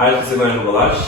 Herkese merhabalar.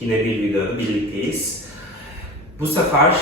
Yine bir videoda birlikteyiz. Bu sefer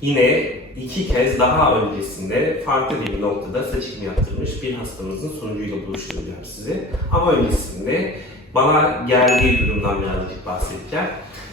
yine iki kez daha öncesinde farklı bir noktada saç ekimi yaptırmış bir hastamızın sonucuyla buluşturacağım sizi. Ama öncesinde bana geldiği durumdan birazcık bahsedeceğim.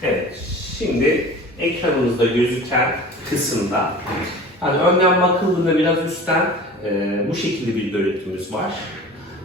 Evet, şimdi ekranımızda gözüken kısımda yani önden bakıldığında biraz üstten e, bu şekilde bir görüntümüz var.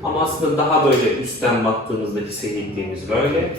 Ama aslında daha böyle üstten baktığımızdaki seyrekliğimiz böyle.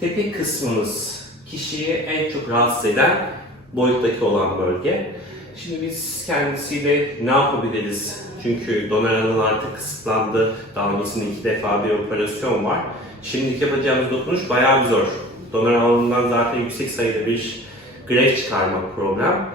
Tepe kısmımız kişiyi en çok rahatsız eden boyuttaki olan bölge. Şimdi biz kendisiyle ne yapabiliriz? Çünkü donör alanı artık kısıtlandı. Daha öncesinde iki defa bir operasyon var. Şimdiki yapacağımız dokunuş bayağı bir zor. Donör alanından zaten yüksek sayıda bir gref çıkarmak problem.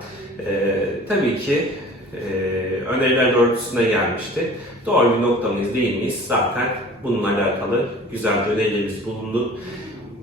Ee, tabii ki e, öneriler doğrultusunda gelmişti. Doğru bir nokta mıyız değil miyiz? Zaten bununla alakalı güzel önerilerimiz bulundu.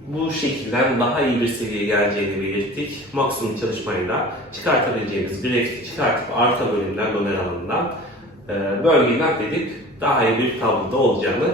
Bu şekilden daha iyi bir seviyeye geleceğini belirttik. Maksimum çalışmayla çıkartabileceğimiz grafik çıkartıp arka bölümden, donör alanından e, bölgeyi nakledip daha iyi bir tabloda olacağını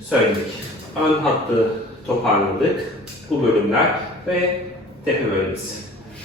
söyledik. Ön hattı toparladık. Bu bölümler ve tepe bölümümüz.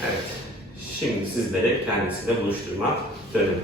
Evet. Şimdi sizlere kendisiyle buluşturmak Evet.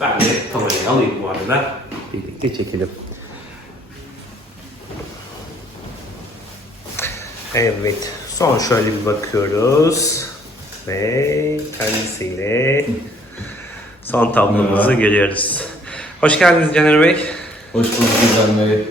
Ben de kamerayı alayım bu arada. Birlikte çekelim. Evet. Son şöyle bir bakıyoruz. Ve kendisiyle son tablomuzu görüyoruz. Hoş geldiniz Caner Bey. Hoş bulduk Güzel Bey.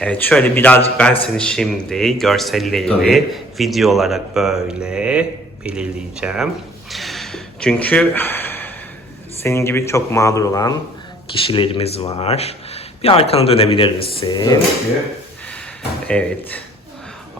Evet şöyle birazcık ben seni şimdi görsellerini Tabii. video olarak böyle belirleyeceğim. Çünkü senin gibi çok mağdur olan kişilerimiz var. Bir arkana dönebilir misin? Tabii ki. Evet.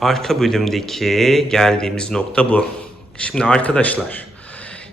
Arka bölümdeki geldiğimiz nokta bu. Şimdi arkadaşlar,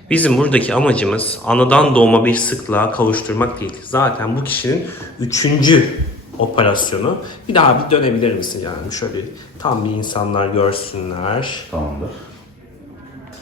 bizim buradaki amacımız anadan doğma bir sıklığa kavuşturmak değil. Zaten bu kişinin üçüncü operasyonu. Bir daha bir dönebilir misin yani şöyle tam bir insanlar görsünler. Tamamdır.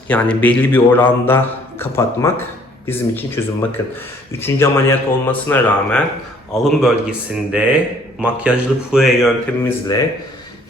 Yani belli bir oranda kapatmak bizim için çözüm. Bakın üçüncü ameliyat olmasına rağmen alın bölgesinde makyajlı fue yöntemimizle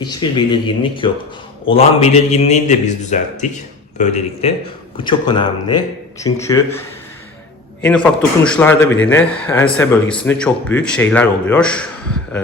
hiçbir belirginlik yok. Olan belirginliği de biz düzelttik böylelikle. Bu çok önemli. Çünkü en ufak dokunuşlarda bile ne ense bölgesinde çok büyük şeyler oluyor. Ee,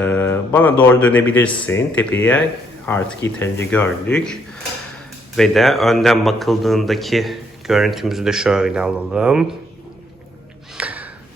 bana doğru dönebilirsin. Tepeye artık yeterince gördük. Ve de önden bakıldığındaki görüntümüzü de şöyle alalım.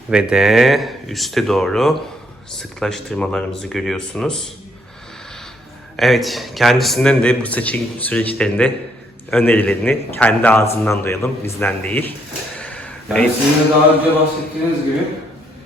Ve de üste doğru sıklaştırmalarımızı görüyorsunuz. Evet, kendisinden de bu seçim süreçlerinde önerilerini kendi ağzından duyalım, bizden değil. Yani Evet. sizin de daha önce bahsettiğiniz gibi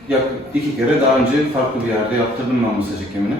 yak iki kere daha önce farklı bir yerde yaptırdım ben bu saç ekimini.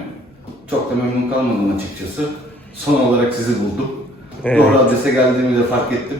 Çok da memnun kalmadım açıkçası. Son olarak sizi buldum. Evet. Doğru adrese geldiğimi de fark ettim.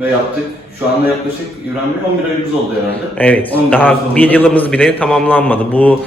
Ve yaptık. Şu anda yaklaşık İbrahim Bey 11 ayımız oldu herhalde. Evet, 11 daha bir yılımız bile tamamlanmadı. Bu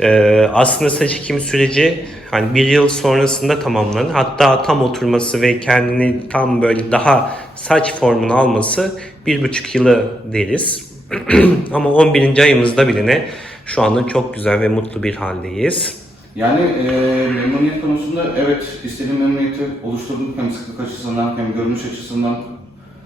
e, aslında saç ekimi süreci hani bir yıl sonrasında tamamlanır. Hatta tam oturması ve kendini tam böyle daha saç formunu alması bir buçuk yılı deriz. Ama 11. ayımızda bile ne şu anda çok güzel ve mutlu bir haldeyiz. Yani e, memnuniyet konusunda evet istediğim memnuniyeti oluşturdum hem sıklık açısından hem görünüş açısından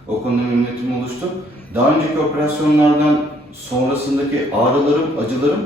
o konuda memnuniyetim oluştu. Daha önceki operasyonlardan sonrasındaki ağrılarım, acılarım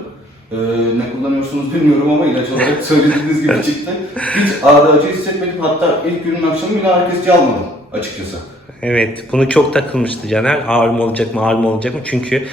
e, ne kullanıyorsunuz bilmiyorum ama ilaç olarak söylediğiniz gibi çıktı. Hiç ağrı acı hissetmedim. Hatta ilk günün akşamı bile kesici almadım açıkçası. Evet, bunu çok takılmıştı Caner. Ağır mı olacak mı, ağır mı olacak mı? Çünkü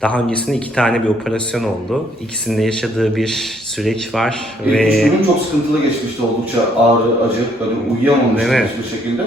daha öncesinde iki tane bir operasyon oldu. İkisinde yaşadığı bir süreç var İlk ve üç günüm çok sıkıntılı geçmişti oldukça ağrı, acı, böyle uyuyamamıştım mi? hiçbir şekilde.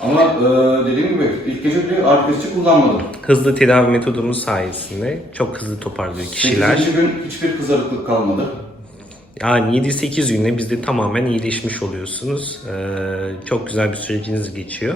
Ama e, dediğim gibi ilk gece ağrı kesici kullanmadım. hızlı tedavi metodumuz sayesinde çok hızlı toparlıyor kişiler. 8. gün hiçbir kızarıklık kalmadı. Yani 7-8 günde bizde tamamen iyileşmiş oluyorsunuz. Ee, çok güzel bir süreciniz geçiyor.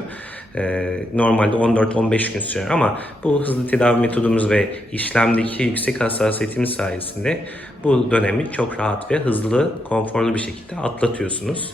Ee, normalde 14-15 gün sürer ama bu hızlı tedavi metodumuz ve işlemdeki yüksek hassasiyetimiz sayesinde bu dönemi çok rahat ve hızlı, konforlu bir şekilde atlatıyorsunuz.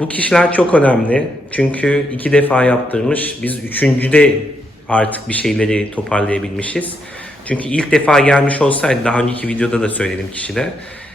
Bu kişiler çok önemli çünkü iki defa yaptırmış. Biz üçüncüde artık bir şeyleri toparlayabilmişiz. Çünkü ilk defa gelmiş olsaydı daha önceki videoda da söyledim kişide.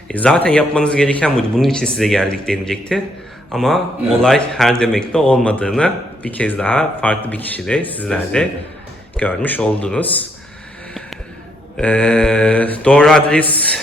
e, Zaten yapmanız gereken buydu. Bunun için size geldik denilecekti. Ama Evet. olay her demekte olmadığını bir kez daha farklı bir kişide sizler de görmüş oldunuz. Ee, doğru adres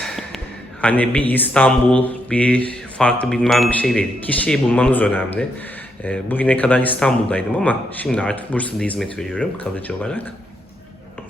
hani bir İstanbul, bir farklı bilmem bir şey değil. Kişiyi bulmanız önemli. Ee, bugüne kadar İstanbul'daydım ama şimdi artık Bursa'da hizmet veriyorum kalıcı olarak.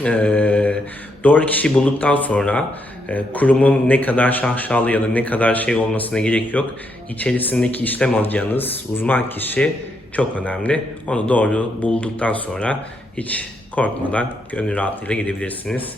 Ee, doğru kişiyi bulduktan sonra e, kurumun ne kadar şahşalı ya da ne kadar şey olmasına gerek yok. İçerisindeki işlem alacağınız uzman kişi çok önemli. Onu doğru bulduktan sonra hiç korkmadan gönül rahatlığıyla gidebilirsiniz.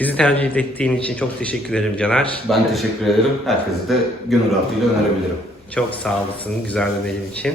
Bizi tercih ettiğin için çok teşekkür ederim Caner. Ben teşekkür ederim. Herkese de gönül rahatlığıyla önerebilirim. Çok sağ olasın güzel önerin için.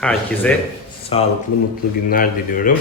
Herkese sağlıklı, mutlu günler diliyorum.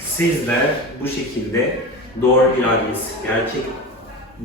Siz de bu şekilde doğru bir adres, gerçek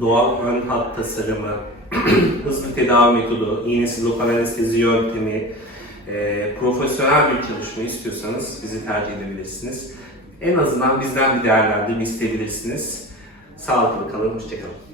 doğal ön hat tasarımı, hızlı tedavi metodu, iğnesiz lokal anestezi yöntemi, e, profesyonel bir çalışma istiyorsanız bizi tercih edebilirsiniz. En azından bizden bir değerlendirme isteyebilirsiniz. Sağlıklı kalın, hoşçakalın.